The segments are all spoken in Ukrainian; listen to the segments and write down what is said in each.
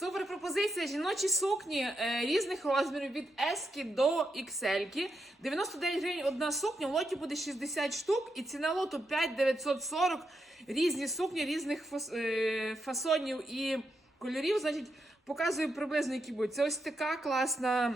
Супер пропозиція жіночі сукні е, різних розмірів від S до XL. 99 гривень одна сукня, в лоті буде 60 штук і ціна лоту 5940. Різні сукні різних фас- е, фасонів і кольорів. Значить, показую приблизно, які будуть. Це ось така класна,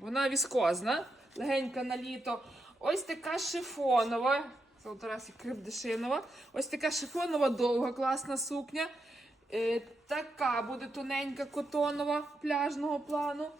вона віскозна, легенька на літо. Ось така шифонова. Це у Тарасі Крипдешинова. Ось така шифонова довга класна сукня. Е, така буде тоненька котонова пляжного плану.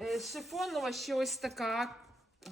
Е, шифонова ще ось така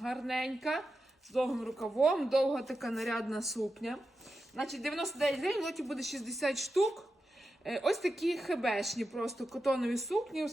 гарненька, з довгим рукавом, довга така нарядна сукня. Значить, 99 гривень, в лоті буде 60 штук. Е, ось такі хебешні, просто котонові сукні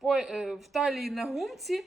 в, талії на гумці.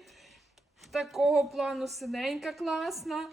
Такого плану синенька класна.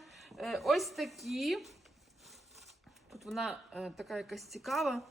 Ось такі. Тут вона така якась цікава.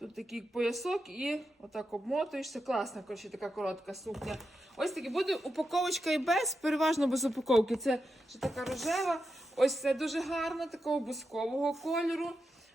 Тут такий поясок і отак обмотуєшся. Класна, коротше, така коротка сукня. Ось такі буде упаковочка і без, переважно без упаковки. Це ще така рожева. Ось це дуже гарна, такого бускового кольору.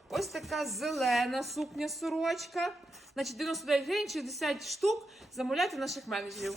Ось така зелена сукня сорочка. Значить, 99 гривень, 60 штук. Замовляйте наших менеджерів.